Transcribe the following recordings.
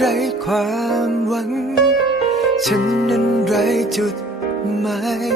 ไร้ความหวัง ฉันนั้นไร้จุดหมาย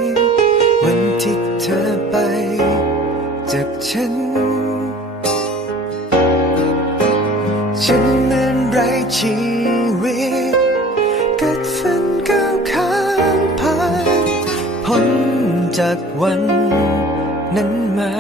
วันที่เธอไปจากฉัน ฉันนั้นไร้ชีวิตกัดฟันก้าวข้ามผ่านพ้นจากวันนั้นมา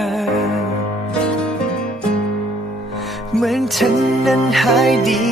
เหมือนฉันนั้นหายดี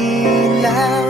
แล้ว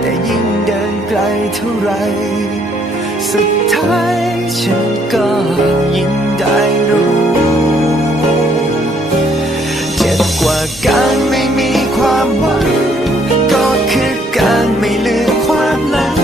แต่ยิ่งเดินไกลเท่าไร สุดท้ายฉันก็ยิ่งได้รู้ เจ็บกว่าการไม่มีความหวัง ก็คือการไม่ลืมความหลัง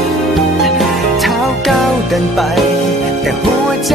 เท้าก้าวเดินไป แต่หัวใจ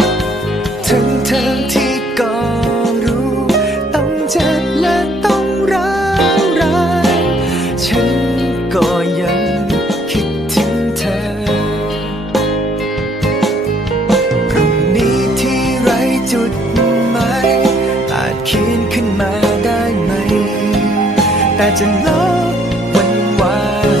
จะลบวันวาน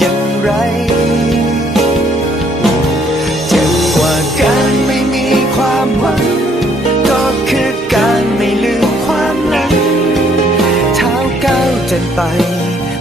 อย่างไร เจ็บกว่าการไม่มีความหวัง ก็คือการไม่ลืมความหลังเท้าก้าวจนไป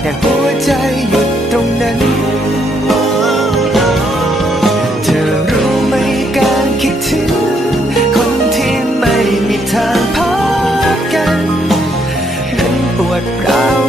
แต่หัวใจอยุ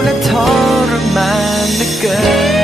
และทรมานเหลือเกิน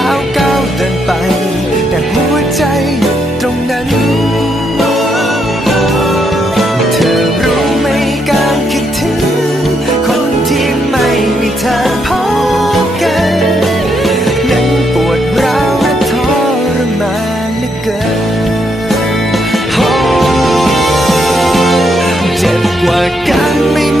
กว่าการไม่มีความ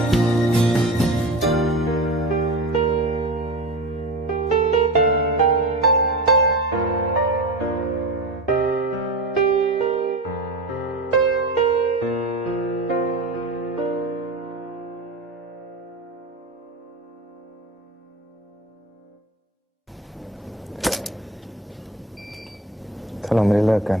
ถ้าเราไม่ได้เลิกกัน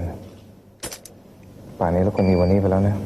ป่านนี้เราคงมีวันนี้ไปแล้วนะ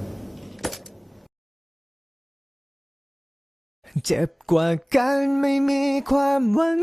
เจ็บกว่าการไม่มีความหวัง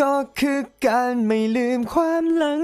ก็คือการไม่ลืมความหลัง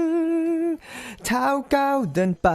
เท้าก้าวเดินไป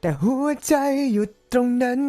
แต่หัวใจหยุดตรงนั้น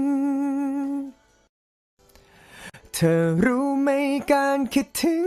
เธอรู้ไหมการคิดถึง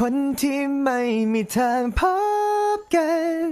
คนที่ไม่มีทางพบ กัน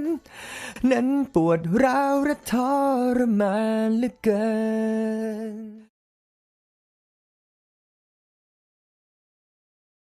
นั้นปวดร้าวและทรมานเหลือเกิน